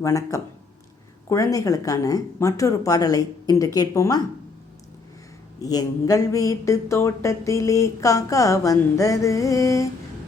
வணக்கம். குழந்தைகளுக்கான மற்றொரு பாடலை இன்று கேட்போமா? எங்கள் வீட்டு தோட்டத்திலே காக்கா வந்தது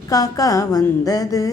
காக்கா வந்தது.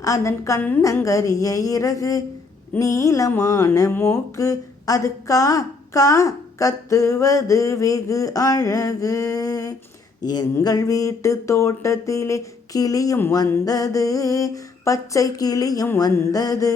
அதன் கண்ணங்கரிய இறகு நீளமான மூக்கு அது கா கா கத்துவது வெகு அழகு. எங்கள் வீட்டு தோட்டத்திலே கிளியும் வந்தது பச்சை கிளியும் வந்தது.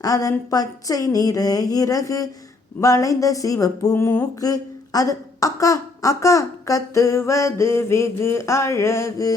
அதன் பச்சை நிற இறகு வளைந்த சிவப்பு மூக்கு அது அக்கா அக்கா கத்துவது வெகு அழகு.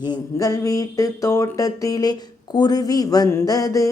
எங்கள் வீட்டு தோட்டத்திலே குருவி வந்தது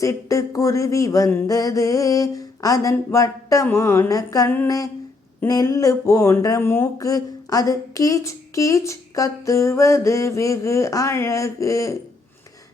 சிட்டுக்குருவி வந்தது. அதன் வட்டமான கண்ணு நெல்லு போன்ற மூக்கு அது கீச் கீச் கத்துவது வெகு அழகு.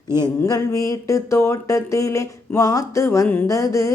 எங்கள் வீட்டு தோட்டத்திலே வாத்து வந்தது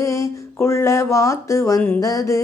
குள்ள வாத்து வந்தது.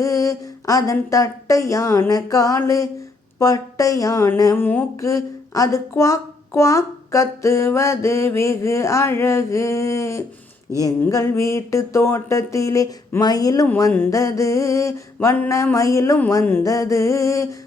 அதன் தட்டையான காலு பட்டையான மூக்கு அது குவாக் குவாக் கத்துவது வெகு அழகு. எங்கள் வீட்டு தோட்டத்திலே மயிலும் வந்தது வண்ண மயிலும் வந்தது.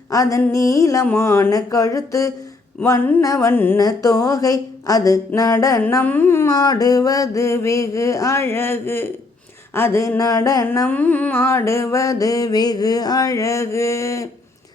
அதன் நீளமான கழுத்து வண்ண வண்ண தோகை அது நடனம் ஆடுவது வெகு அழகு. அது நடனம் ஆடுவது வெகு அழகு.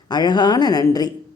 அழகான நன்றி.